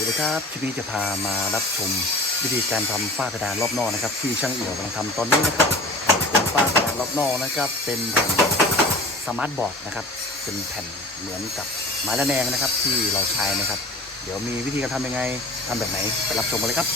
วัสดีครับทีนี้จะพามารับชมวิธีการทำฝ้าเพดานรอบนอกนะครับ ที่ช่างเอี่ยวกำลังทำตอนนี้นะครับเป็นฝ้าเพดานรอบนอกนะครับ เป็นแผ่นสมาร์ทบอร์ดนะครับ เป็นแผ่นเหมือนกับไม้ระแนงนะครับ ที่เราใช้นะครับ เดี๋ยวมีวิธีการทำยังไงทำแบบไหนไปรับชมกันเลยครับ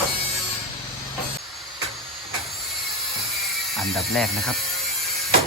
อันดับแรกนะครับ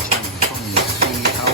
ช่างต้องตีเขา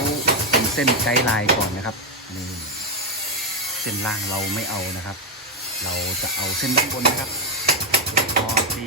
เป็นเส้นไกด์ไลน์ก่อนนะครับนี่เส้นล่างเราไม่เอานะครับ เราจะเอาเส้นด้านบนนะครับพอตี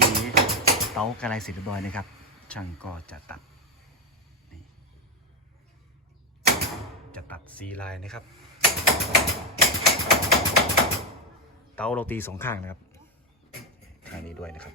เตากระไรเสร็จเรียบร้อยนะครับ ช่างก็จะตัดนี่จะตัดซีลายนะครับ เตาเราตีสองข้างนะครับข้างนี้ด้วยนะครับ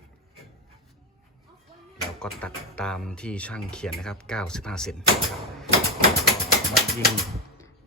เราก็ตัดตามที่ช่างเขียนนะครับ 95 เซนมายิง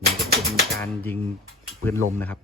นี่ก็จะเป็นการยิงปืนลมนะครับ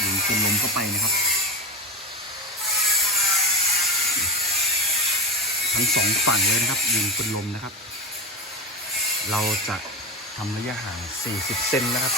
อืม ยิงปืนลมเข้าไปนะครับ ทั้งสองฝั่งเลยนะครับยิงปืนลมนะครับ เราจะทำระยะห่าง 40 เซนนะครับ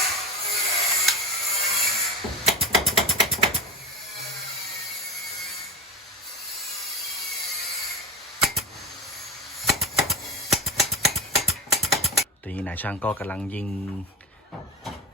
ตอนนี้นายช่างก็กำลังยิง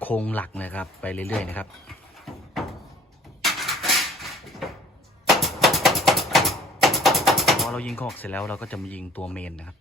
โครงหลักนะครับ ไปเรื่อยๆนะครับ พอ เรายิงครงหลักเสร็จแล้วเราก็จะมายิงตัวเมนนะครับ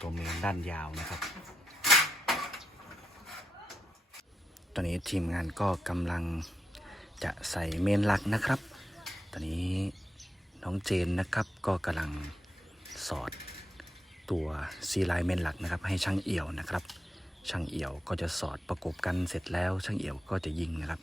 ตัวเมนด้านยาวนะครับ ตอนนี้ทีมงานก็กำลังจะใส่เมนหลักนะครับ ตอนนี้น้องเจนนะครับก็กำลังสอดตัวซีไลน์เมนหลักนะครับ ให้ช่างเอี่ยวนะครับ ช่างเอี่ยวก็จะสอดประกบกันเสร็จแล้ว ช่างเอี่ยวก็จะยิงนะครับ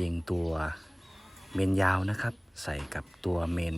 ยิงตัว เมนยาวนะครับ ใส่กับตัวเมน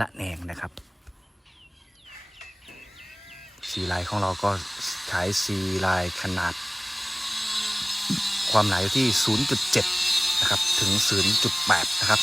ละแนงนะครับซีลน์ของเราก็ใช้ซีลน์ขนาด ความหนาอยู่ที่ 0.7 นะครับ ถึง 0.8 นะครับ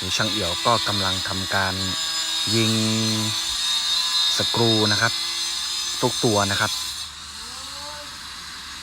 นี่ช่างเอี่ยวก็กำลังทำการยิงสกรูนะครับ ทุกตัวนะครับ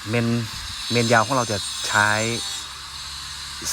เมนเมนยาวของเราจะใช้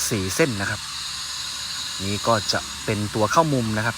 สี่เส้นนะครับ นี้ก็จะเป็นตัวเข้ามุมนะครับ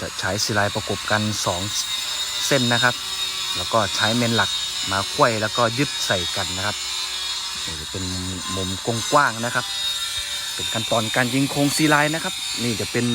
จะใช้สีลายประกบกันสองเส้นนะครับ แล้วก็ใช้เมนหลักมาควยแล้วก็ยึดใส่กันนะครับนี่จะเป็นมุมกว้างๆนะครับ เป็นขั้นตอนการยิงโครงซีไลน์นะครับ นี่จะเป็น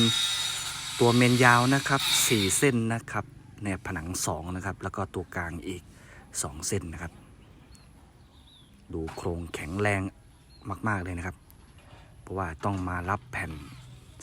ตัวเมนยาวนะครับสี่เส้นนะครับแนผนังสองนะครับ แล้วก็ตัวกลางอีกสองเส้นนะครับ ดูโครงแข็งแรงมาก ๆ เลยนะครับ เพราะว่าต้องมารับแผ่น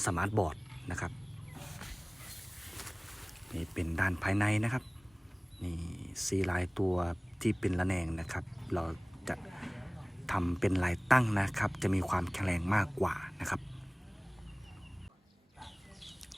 สมาร์ทบอร์ดนะครับนี่เป็นด้านภายในนะครับนี่ซีลายตัวที่เป็นระแนงนะครับ เราจะทำเป็นลายตั้งนะครับ จะมีความแข็งแรงมากกว่านะครับ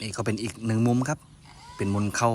นี่ก็เป็นอีกหนึ่งมุมครับ เป็นมุมเข้า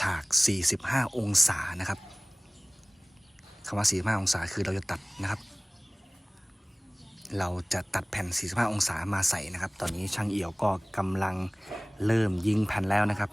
ฉาก 45 องศานะครับคำว่า 45 องศาคือเราจะตัดนะครับ เราจะตัดแผ่น 45 องศามาใส่นะครับ ตอนนี้ช่างเอี่ยวก็กำลังเริ่มยิงแผ่นแล้วนะครับ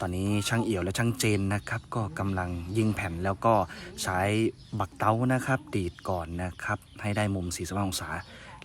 ตอนนี้ช่างเอี่ยวและช่างเจนนะครับ ก็กำลังยิงแผ่นแล้วก็ใช้บักเต้านะครับดีดก่อนนะครับ ให้ได้มุม 45 องศา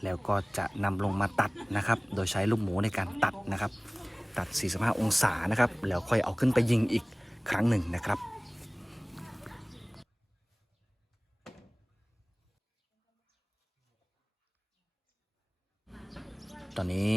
แล้วก็จะนำลงมาตัดนะครับ โดยใช้ลูกหมูในการตัดนะครับ ตัด 45 องศานะครับ แล้วค่อยเอาขึ้นไปยิงอีกครั้งหนึ่งนะครับ ตอนนี้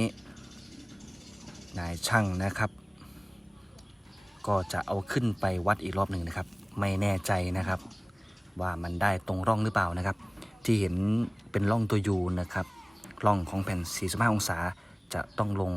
นายช่างนะครับ ก็จะเอาขึ้นไปวัดอีกรอบหนึ่งนะครับ ไม่แน่ใจนะครับ ว่ามันได้ตรงร่องหรือเปล่านะครับ ที่เห็นเป็นร่องตัวยูนะครับร่องของแผ่น 45 องศาจะต้องลง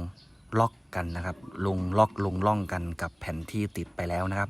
ล็อกกันนะครับ ลงล็อกลงร่องกันกับแผ่นที่ติดไปแล้วนะครับ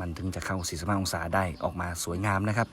มันถึงจะเข้า 45 องศาได้ออกมาสวยงามนะครับ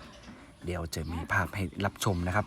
เดี๋ยวจะมีภาพให้รับชมนะครับ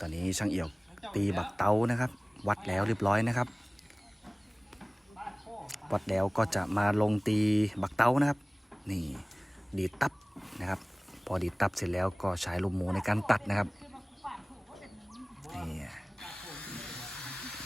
ตอนนี้ช่างเอี่ยว ตีบักเตานะครับ วัดแล้วเรียบร้อยนะครับ วัดแล้วก็จะมาลงตีบักเตานะครับ นี่ดีตับนะครับ พอดีตับเสร็จแล้วก็ใช้ลูกหมูในการตัดนะครับนี่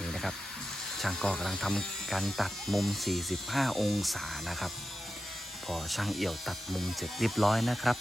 นี่นะครับ ช่างก็กำลังทำการตัดมุม 45 องศานะครับ พอช่างเอี่ยวตัดมุมเสร็จเรียบร้อยนะครับ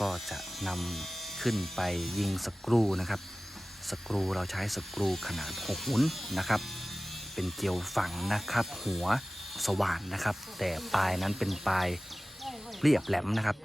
ก็จะนำขึ้นไปยิงสกรูนะครับ สกรูเราใช้สกรูขนาด6หุนนะครับ เป็นเกลียวฝังนะครับ หัวสว่านนะครับ แต่ปลายนั้นเป็นปลายเรียบแหลมนะครับ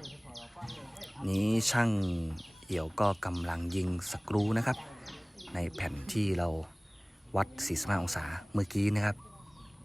นี้ช่างเอี่ยวก็กำลังยิงสกรูนะครับ ในแผ่นที่เราวัด 45 องศาเมื่อกี้นะครับ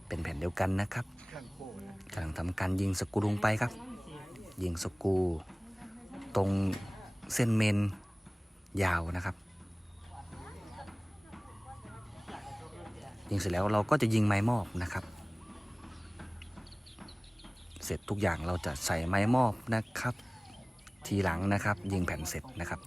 เป็นแผ่นเดียวกันนะครับกำลังทำการยิงสกรูลงไปครับ ยิงสกรูตรงเส้นเมนยาวนะครับ ยิงเสร็จแล้วเราก็จะยิงไม้มอบนะครับ เสร็จทุกอย่างเราจะใส่ไม้มอบนะครับ ทีหลังนะครับ ยิงแผ่นเสร็จนะครับ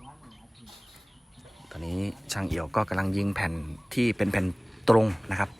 ตอนนี้ช่างเอี่ยวก็กำลังยิงแผ่นที่เป็นแผ่นตรงนะครับ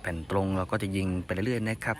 แผ่นตรงเราก็จะยิงไปเรื่อยๆนะครับ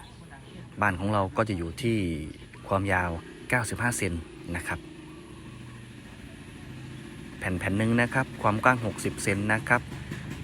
บ้านของเราก็จะอยู่ที่ความยาว 95 เซนนะครับแผ่นแผ่นหนึ่งนะครับ ความกว้าง 60 เซนนะครับ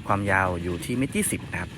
ความยาวอยู่ที่เมตรยี่สิบนะครับ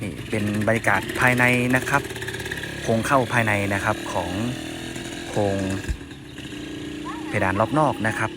นี่เป็นบรรยากาศภายในนะครับโครงเข้าภายในนะครับของโครงเพดานรอบนอกนะครับ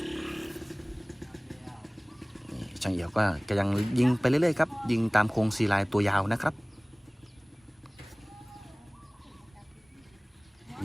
ช่างเอี่ยวก็จะยังยิงไปเรื่อยๆครับ ยิงตามโครงซีลน์ตัวยาวนะครับ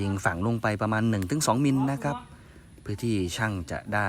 ยิงฝังลงไปประมาณ 1-2 มิลนะครับ เพื่อที่ช่างจะได้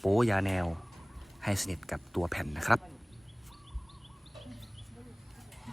โป้ยาแนวให้สนิทกับตัวแผ่นนะครับ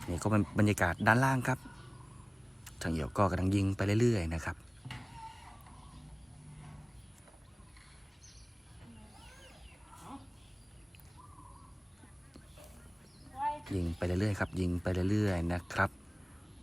นี่ก็เป็นบรรยากาศด้านล่างครับช่างเหี่ยวก็กำลังยิงไปเรื่อยๆนะครับยิงไปเรื่อยๆครับ ยิงไปเรื่อยๆนะครับ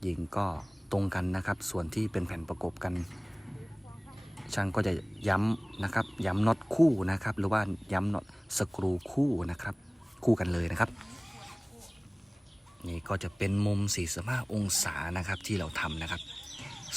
ยิงก็ตรงกันนะครับ ส่วนที่เป็นแผ่นประกบกัน ช่างก็จะย้ำนะครับ ย้ำน็อตคู่นะครับ หรือว่าย้ำน็อตสกรูคู่นะครับ คู่กันเลยนะครับ นี่ก็จะเป็นมุม 45 องศานะครับที่เราทำนะครับ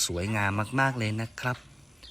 สวยงามมากๆเลยนะครับ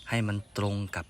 ให้มันตรงกับ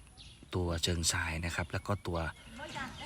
ตัวเชิงชายนะครับ แล้วก็ตัว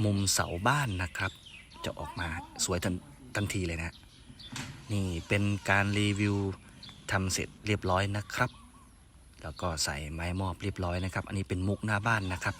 มุมเสาบ้านนะครับ จะออกมาสวยทันทันทีเลยนะ นี่เป็นการรีวิวทำเสร็จเรียบร้อยนะครับ แล้วก็ใส่ไม้มอบเรียบร้อยนะครับ อันนี้เป็นมุกหน้าบ้านนะครับ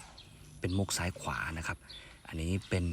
เป็นมุกซ้ายขวานะครับ อันนี้เป็น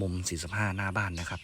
มุม 45 หน้าบ้านนะครับ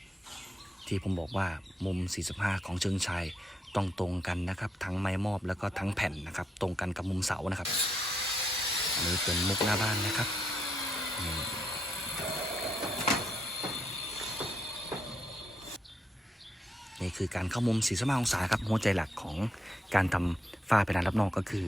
ที่ผมบอกว่ามุม 45 ของเชิงชัยต้องตรงกันนะครับ ทั้งไม้มอบแล้วก็ทั้งแผ่นนะครับ ตรงกันกับมุมเสานะครับอันนี้เป็นมุกหน้าบ้านนะครับนี่คือการเข้ามุม 45 องศาครับหัวใจหลักของการทำฝ้าเพดานรับนอกก็คือ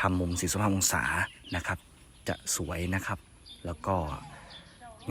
ทำมุม 45 องศานะครับ จะสวยนะครับ แล้วก็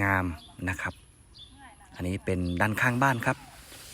งามนะครับ อันนี้เป็นด้านข้างบ้านครับ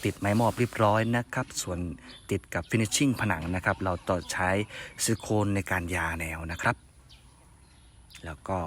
ติดไม้มอบเรียบร้อยนะครับ ส่วนติดกับฟินิชชิ่งผนังนะครับ เราต่อใช้ซิลิโคนในการยาแนวนะครับ แล้วก็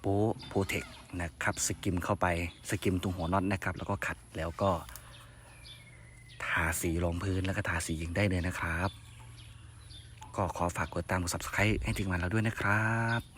โป๊โปรเทคนะครับสกิมเข้าไปสกิมตรงหัวน็อตนะครับ แล้วก็ขัดแล้วก็ ทาสีรองพื้นแล้วก็ทาสียิงได้เลยนะครับ ก็ขอฝากกดตามกด subscribe ให้ทีมงานเราด้วยนะครับ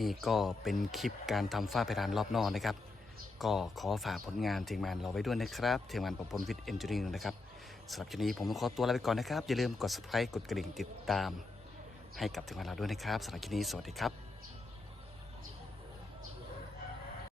นี่ก็เป็นคลิปการทำฝ้าเพดานรอบนอกนะครับ ก็ขอฝากผลงานทีมงานเราไว้ด้วยนะครับทีมงานประพลวิทย์เอนจิเนียร์นะครับสำหรับทีนี้ผมต้องขอตัวลาไปก่อนนะครับ อย่าลืมกด subscribe กดกระดิ่งติดตาม ให้กับทีมงานเราด้วยนะครับสำหรับทีนี้สวัสดีครับ